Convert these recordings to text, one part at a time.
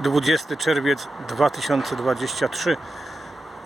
20 czerwiec 2023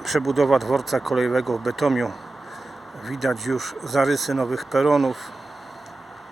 przebudowa dworca kolejowego w Betomiu widać już zarysy nowych peronów.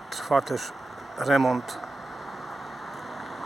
Trwa też remont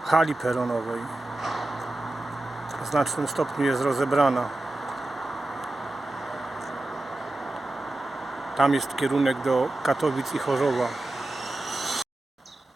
hali peronowej. W znacznym stopniu jest rozebrana. Tam jest kierunek do Katowic i Chorzowa.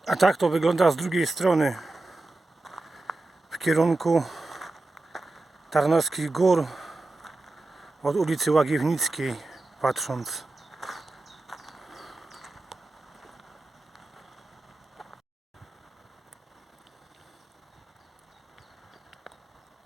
A tak to wygląda z drugiej strony w kierunku Tarnowskich Gór od ulicy Łagiewnickiej patrząc.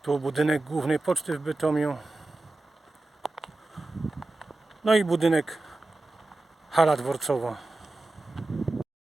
Tu budynek głównej poczty w Bytomiu. No i budynek hala dworcowa.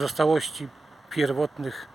Zostałości pierwotnych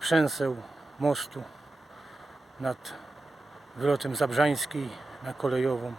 przęseł mostu nad wylotem Zabrzańskiej na kolejową.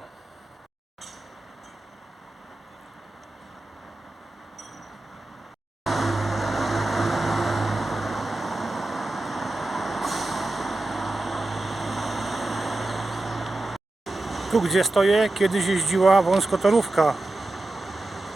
Tu gdzie stoję kiedyś jeździła wąskotorówka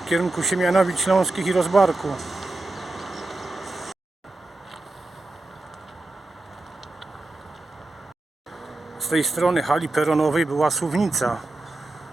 w kierunku Siemianowic Śląskich i Rozbarku. Z tej strony hali peronowej była suwnica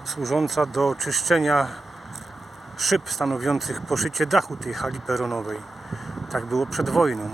służąca do czyszczenia szyb stanowiących poszycie dachu tej hali peronowej. Tak było przed wojną.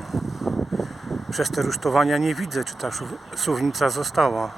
Przez te rusztowania nie widzę, czy ta suwnica została.